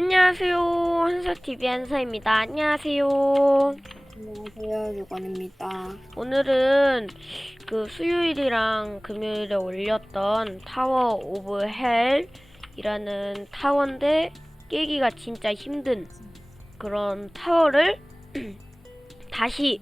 안녕하세요. 한서TV 한서입니다. 안녕하세요. 안녕하세요, 유건입니다. 오늘은 그 수요일이랑 금요일에 올렸던 타워 오브 헬이라는 타워인데 깨기가 진짜 힘든 그런 타워를 다시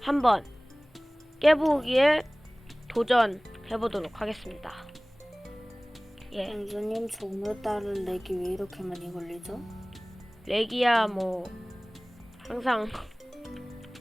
한번 깨보기에 도전해보도록 하겠습니다. 예. 선생님, 저 오늘따라 렉이 왜 이렇게 많이 걸리죠? 렉이야 뭐 항상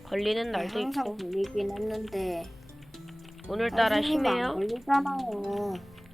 걸리는 날도 네, 항상 있고 걸리긴 했는데 오늘따라 선생님 안 심해요. 걸리잖아요.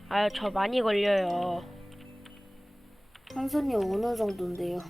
아유 저 많이 걸려요. 한손이 어느 정도인데요?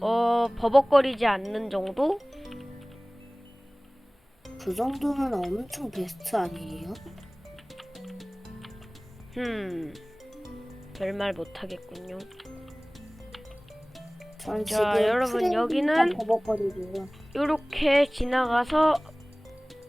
어 버벅거리지 않는 정도? 그 정도면 엄청 베스트 아니에요? 흠 별말 못하겠군요. 전 자, 지금 여러분, 여기는 버벅거리고요. 요렇게 지나가서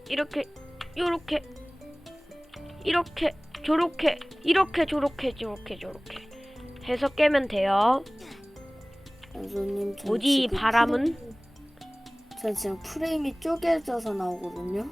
이렇게 요렇게 이렇게 저렇게 이렇게 저렇게 저렇게 저렇게 해서 깨면 돼요. 선생님, 전 뭐지, 지금 바람은? 프레임이- 전 지금 프레임이 쪼개져서 나오거든요.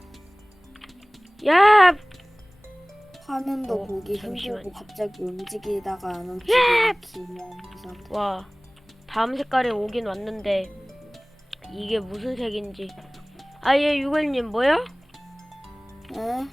야 화면도 어, 보기 잠시만요. 힘들고 갑자기 움직이다가 안 이상. 와 다음 색깔이 오긴 왔는데 이게 무슨 색인지 아예 유걸님 뭐야? 에?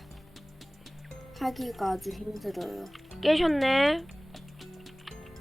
하기가 아주 힘들어요. 깨셨네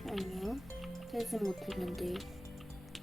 아니요. 깨지 못했는데요.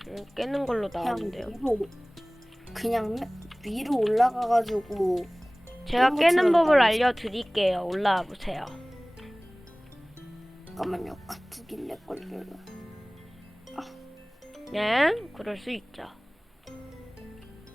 음, 깨는 걸로 그냥 나왔는데요 위로 그냥 위로 올라가가지고 제가 깨는 법을. 알려드릴게요 올라와 보세요 잠깐만요. 가뜩일래 걸려요. 네 그럴 수 있죠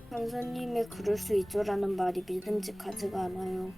선생님이 그럴 수 있죠라는 말이 믿음직하지가 않아요.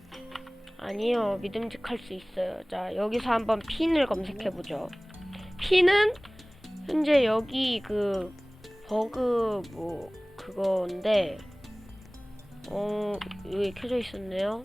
아니요 믿음직할 수 있어요 자 여기서 한번 핀을 검색해 보죠 핀은 현재 여기 그 버그 뭐 그건데 어 여기 켜져 있었네요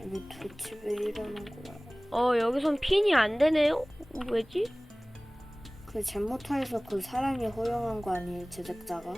아니 도대체 왜 이러는 거야? 어 여기선 핀이 안 되네요 왜지? 그 잘못해서 그 사람이 허용한 거 아니에요 제작자가?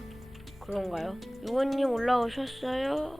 그런가요? 유원님 올라오셨어요?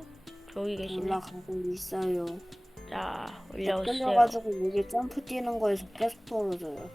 저기 계시네 올라가고 있어요. 자 올라오세요 끌려가지고 여기 점프 뛰는 거에서 계속 떨어져요.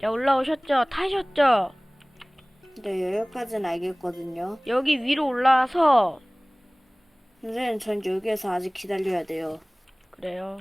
자 올라오셨죠? 타셨죠? 근데 여기까지는 알겠거든요. 여기 위로 올라와서 선생님 전 여기에서 아직 기다려야 돼요. 그래요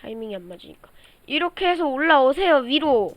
타이밍이 안 맞으니까 이렇게 해서 올라오세요 위로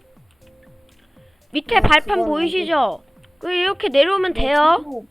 밑에 아, 발판 그건 보이시죠? 그 이렇게 내려오면 돼요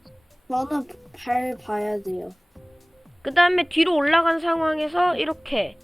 저는 발 봐야 돼요. 그 다음에 뒤로 올라간 상황에서 이렇게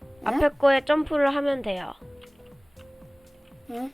네? 앞에 거에 점프를 하면 돼요 응?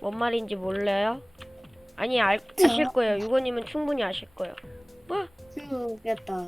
뭔 말인지 몰라요? 아니 알, 아실 거예요 유고님은 충분히 아실 거예요 와 죽겠다.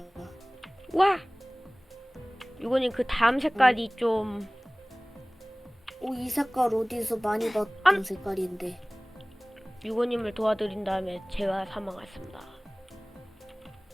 와! 유고님 그 다음 색깔이 좀 오, 이 색깔 어디서 많이 봤던 안- 색깔인데. 유고님을 도와드린 다음에 제가 사망했습니다.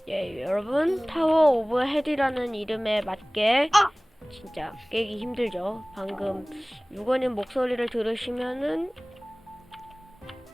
예, 여러분 타워 오브 헤드라는 이름에 맞게 아! 진짜 깨기 힘들죠. 방금 유고님 목소리를 들으시면은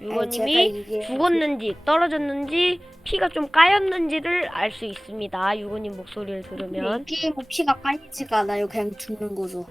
유고님이 이게 죽었는지 떨어졌는지 피가 좀 까였는지를 알 수 있습니다. 유고님 목소리를 들으면 이 게임은 피가 까이지가 않아요. 그냥 죽는 거죠.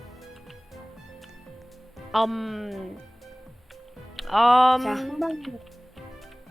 음, 자, 음, 한 방이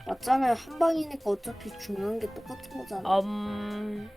맞잖아요. 한 방이니까 어차피 죽는 게 똑같은 거잖아. 음,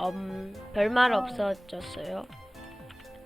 음, 별말 아. 없어졌어요.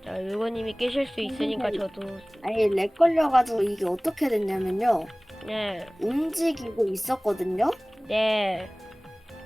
자, 유고님이 깨실 수 있으니까 저도, 아니 렉 걸려가지고 이게 어떻게 됐냐면요. 네, 움직이고 있었거든요. 네,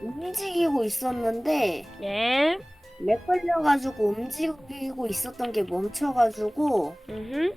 움직이고 있었는데 네, 렉 걸려가지고 움직이고 있었던 게 멈춰가지고 음,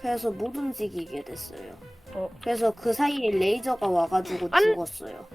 그래서 못 움직이게 됐어요. 어. 그래서 그 사이에 레이저가 와가지고 안- 죽었어요.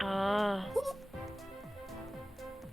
아,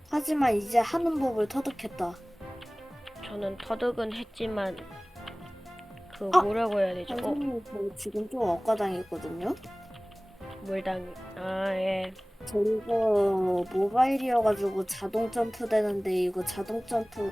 하지만 이제 하는 법을 터득했다. 저는 터득은 했지만, 그, 아! 뭐라고 해야 되죠? 어, 선생님 저 지금 좀 억까당했거든요. 뭘 당, 아, 예. 저 이거 모바일이어가지고 자동 점프 되는데 이거 자동 점프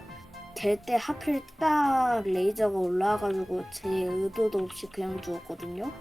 될 때 하필 딱 레이저가 올라와가지고 제 의도도 없이 그냥 죽었거든요.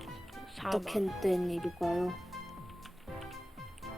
사막 어떻게 된 일일까요?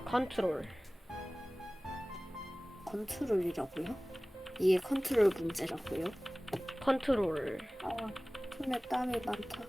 컨트롤 컨트롤이라고요? 이게 컨트롤 문제라고요? 컨트롤 아, 손에 땀이 많다.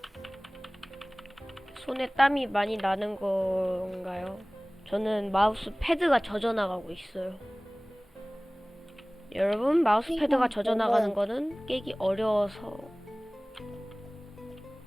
손에 땀이 많이 나는 건가요? 저는 마우스 패드가 젖어 나가고 있어요. 여러분 마우스 패드가 젖어 나가는 거는 깨기 어려워서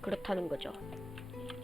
그렇다는 거죠.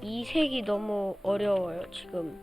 이 색이 너무 어려워요 지금.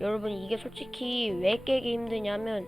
여러분 이게 솔직히 왜 깨기 힘드냐면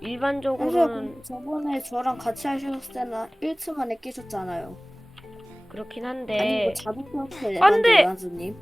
일반적으로는 그 저번에 저랑 같이 하셨을 때는 1초 만에 끼셨잖아요. 그렇긴 아니 한데 뭐 자동차 안 돼! 연수님.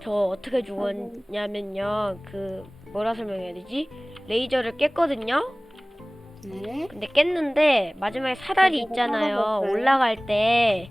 저 어떻게 죽었냐면요 그 뭐라 설명해야 되지 레이저를 깼거든요 네. 근데 깼는데 마지막에 사다리 있잖아요 떨어졌어요. 올라갈 때 네.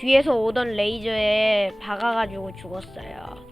뒤에서 오던 레이저에 박아가지고 죽었어요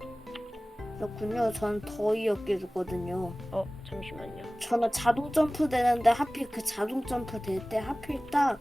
그렇군요. 전더 이었게 죽거든요. 어 잠시만요 저는 자동 점프 되는데 하필 그 자동 점프 될 때 하필 딱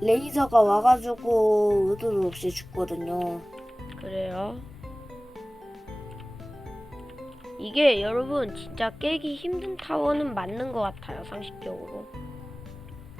레이저가 와가지고 의도도 없이 죽거든요. 그래요 이게 여러분 진짜 깨기 힘든 타워는 맞는 것 같아요 상식적으로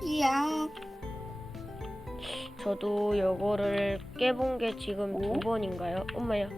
이야. 저도 요거를 깨본 게 지금 어? 두 번인가요? 엄마야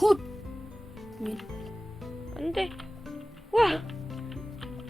헛. 안 돼 와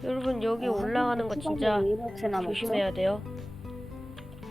여러분 여기 아, 올라가는 거 진짜 이렇게? 조심해야 돼요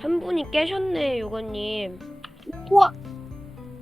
한 분이 깨셨네 요거님 우와.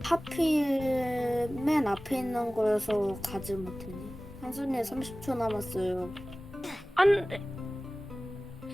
하필 맨 앞에 있는 거여서 가지 못했네. 한순이에 30초 남았어요. 안 돼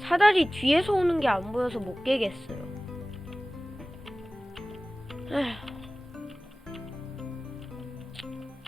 사다리 뒤에서 오는 게 안 보여서 못 깨겠어요.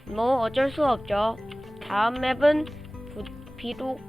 뭐 어쩔 수 없죠. 다음 맵은 부, 비록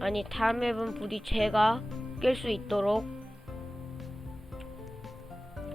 아니 다음 맵은 부디 제가 깰 수 있도록.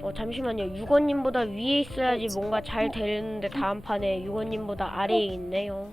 어 잠시만요. 유건님보다 위에 있어야지 뭔가 잘 되는데 다음 판에 유건님보다 아래에 있네요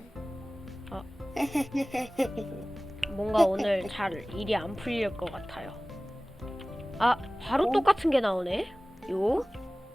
뭔가 오늘 잘 일이 안 풀릴 것 같아요. 아, 바로 어? 똑같은 게 나오네? 요?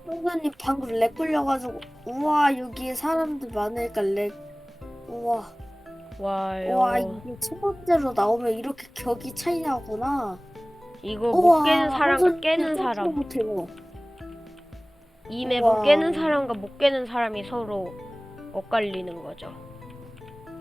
선생님 방금 렉 걸려가지고 우와 여기 사람들 많으니까 렉 우와 와요. 우와 이게 첫 번째로 나오면 이렇게 격이 차이 나구나 이거 우와, 못 깨는 사람과 선생님 깨는 사람. 이 맵은 우와. 깨는 사람과 못 깨는 사람이 서로 엇갈리는 거죠.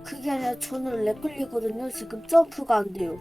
그게 아니라 저는 렉 걸리거든요 지금 점프가 안 돼요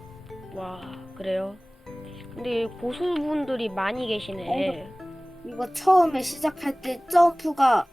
와, 그래요? 근데 고수분들이 많이 계시네. 이거 처음에 시작할 때 점프가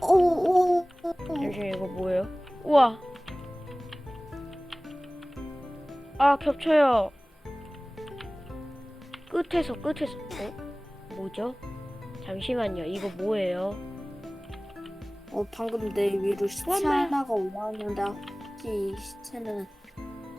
오오 잠시만 이거 뭐예요? 우와. 아, 겹쳐요. 끝에서 끝에서 어? 뭐죠? 잠시만요. 이거 뭐예요? 어 방금 내 위로 시체 엄마. 하나가 올라왔는데 혹시 이 시체는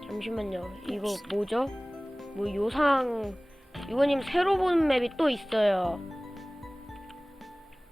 잠시만요. 이거 뭐죠? 뭐 요상 유원님 새로 보는 맵이 또 있어요.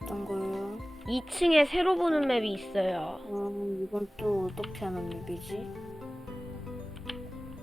어떤 거예요? 2층에 새로 보는 맵이 있어요. 음 이건 또 어떻게 하는 맵이지?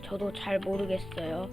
저도 잘 모르겠어요.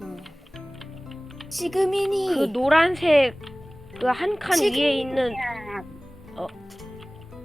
음. 지금이니 그 노란색 그 한 칸 위에 있는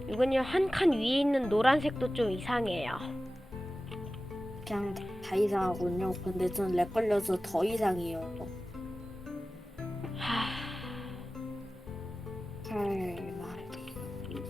유건님 한칸 위에 있는 노란색도 좀 이상해요. 그냥 다 이상하군요. 근데 전렉 걸려서 더 이상해요. 말이.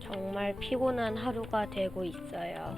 정말 피곤한 하루가 되고 있어요.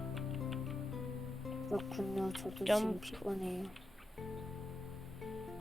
그렇군요. 저도 점- 지금 피곤해요.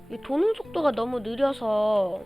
이 도는 속도가 너무 느려서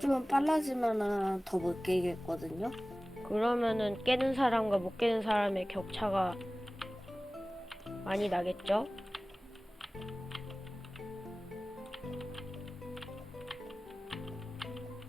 좀 빨라지면은 더 못 깨겠거든요. 그러면은 깨는 사람과 못 깨는 사람의 격차가 많이 나겠죠?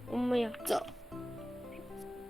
엄마야. 저-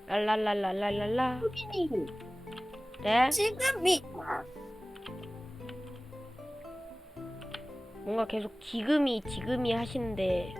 랄랄랄랄랄랄라. 네? 지금이 뭔가 계속 지금이 지금이 하시는데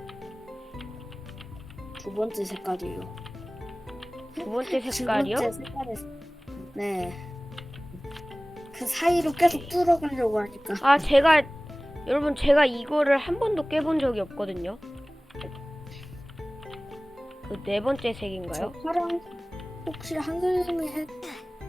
두 번째 색깔이요. 두 번째 두 색깔이요? 번째 색깔이 네. 그 사이로 계속 뚫어가려고 하니까. 아 제가 여러분 제가 이거를 한 번도 깨본 적이 없거든요. 그 네 번째 저 색인가요? 파랑 혹시 한글님이 해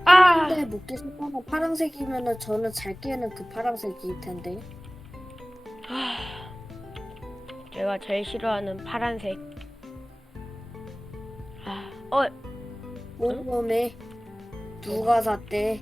아 근데 못 깨셨다면 파란색이면은 저는 잘 깨는 그 파란색일 텐데. 제가 제일 싫어하는 파란색. 아, 어 오메 누가 샀대?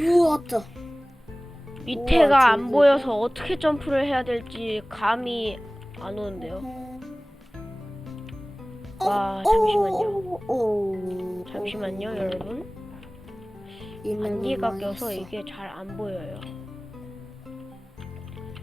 우왔다. 밑에가 우와, 안. 보여서 어떻게 점프를 해야 될지 감이 안 오는데요. 와 잠시만요. 오, 잠시만요, 여러분. 안개가 껴서 이게 잘 안 보여요.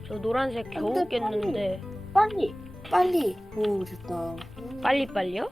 저 노란색 겨우 깼는데 빨리 빨리 오 됐다. 빨리 빨리요?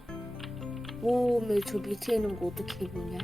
오메 저 밑에 있는 거 어떻게 보냐?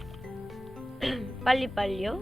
빨리 빨리요?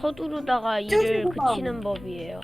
서두르다가 일을. 그치는 법이에요.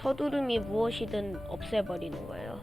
서두름이 무엇이든 없애버리는 거예요.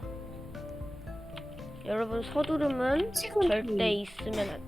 여러분 서두름은 지금 절대 있으면 안.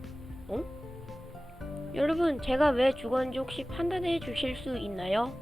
어? 여러분 제가 왜 죽었는지 혹시 판단해 주실 수 있나요?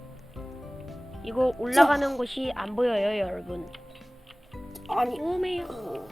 이거 올라가는 곳이 안 보여요, 여러분. 아니 오메요. 어,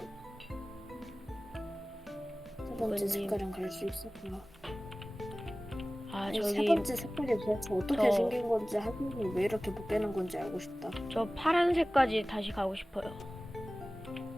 세 번째 색깔은 갈 수 있었구나. 아세 저기 번째 색깔이 도대체 어떻게 저- 생긴 건지 하긴 왜 이렇게 못 깨는 건지 알고 싶다. 저 파란색까지 다시 가고 싶어요.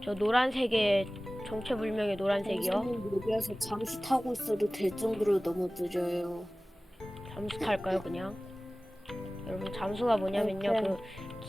저 노란색의 정체불명의 노란색이요. 선생님 여기에서 잠수 타고 있어도 될 정도로 너무 느려요. 잠수 탈까요, 그냥? 여러분 잠수가 뭐냐면요, 네. 그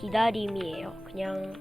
기다림이에요. 그냥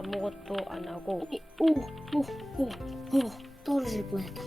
아무것도 안 하고 오오오오 떨어질 뻔했다.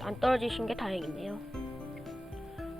안 떨어지신 게 다행이네요.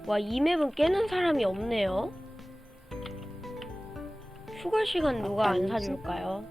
와, 이 맵은 깨는 사람이 없네요. 휴가 시간 누가 안 아니지? 사줄까요?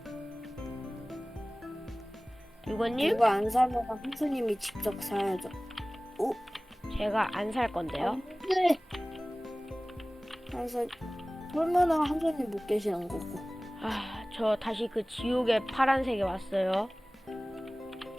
유건님, 누가 안 사면 한수님이 직접 사야죠. 제가 안 살 건데요. 네. 한수 얼마나 한수님 못 계시는 거고. 아, 저 다시 그 지옥의 파란색에 왔어요.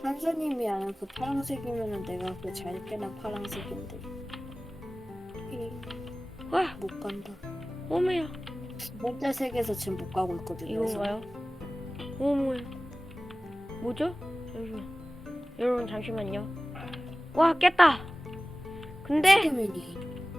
한수님이 아는 그 파란색이면은 내가 그 잘 깨는 파란색인데. 이, 와, 못 간다. 오메야. 두 번째 색에서 지금 못 가고 있거든요. 이건가요? 어머야. 뭐죠? 잠시만. 여러분 잠시만요. 와 깼다. 근데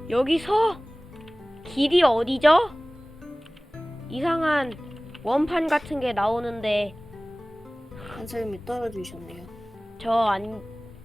여기서 길이 어디죠? 이상한 원판 같은 게 나오는데 한수님이 떨어지셨네요. 저 안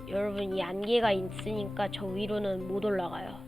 여러분 이 안개가 있으니까 저 위로는 못 올라가요.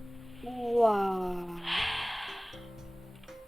우와.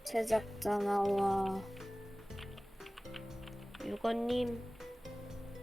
제작자 나와. 유건님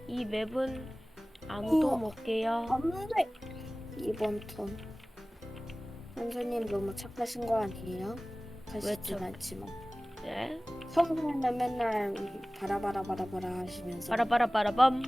이 맵은 아무도 우와. 못 깨요. 안돼. 이번 턴. 한수님 너무 착하신 거 아니에요? 하시진 왜죠? 않지만. 네. 평소에는 맨날 바라바라바라바라 하시면서 빠라빠라빠라밤.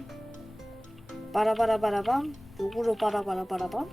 바라바라바라밤 욕으로 바라바라바라밤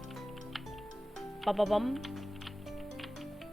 빠바밤.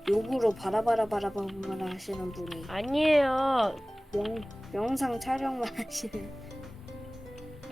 욕으로 바라바라바라밤을 하시는 분이 아니에요. 영, 영상 촬영만 하시는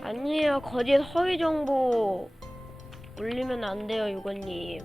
아니에요. 거짓 허위 정보 올리면 안 돼요, 유건님.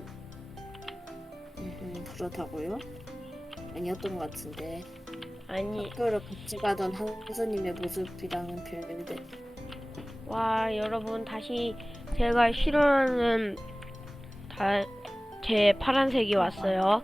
음, 그렇다고요? 아니었던 것 같은데 아니, 학교를 같이 가던 한수님의 모습이랑은 별개 와, 여러분 다시 제가 싫어하는 다, 제 파란색이 왔어요.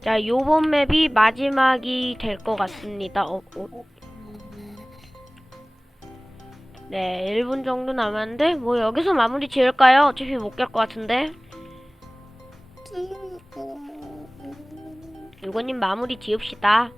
자, 요번 맵이 마지막이 될 것 같습니다. 어, 어, 네, 1분 정도 남았는데 뭐 여기서 마무리 지을까요? 어차피 못 깰 것 같은데. 유건님 마무리 지읍시다.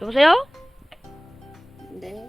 여보세요? 네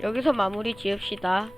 여기서 마무리 지읍시다.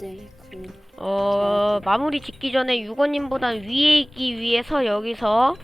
네, 그 어, 마무리 짓기 전에 유건님보단 위에 있기 위해서 여기서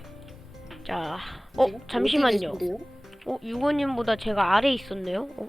자, 어, 네? 잠시만요. 어디 계신데요? 어, 유건님보다 제가 아래 있었네요. 어?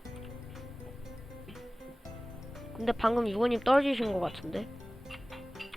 근데 방금 유건님 떨어지신 것 같은데.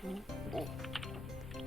음, 네.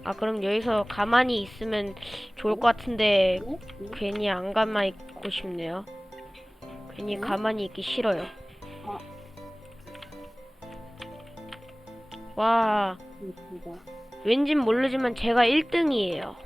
아, 그럼 여기서 가만히 있으면 좋을 것 같은데 네? 네? 괜히 안 가만히 있고 싶네요. 괜히 응? 가만히 있기 싫어요. 어. 와, 왠진 모르지만 제가 1등이에요.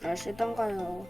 그러시던가요.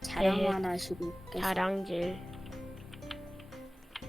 자랑만 네. 하시고. 자랑질.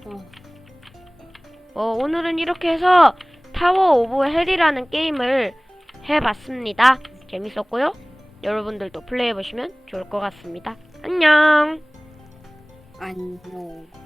어, 어, 오늘은 이렇게 해서 타워 오브 헬이라는 게임을 해봤습니다. 재밌었고요. 여러분들도 플레이해보시면 좋을 것 같습니다. 안녕! 안녕.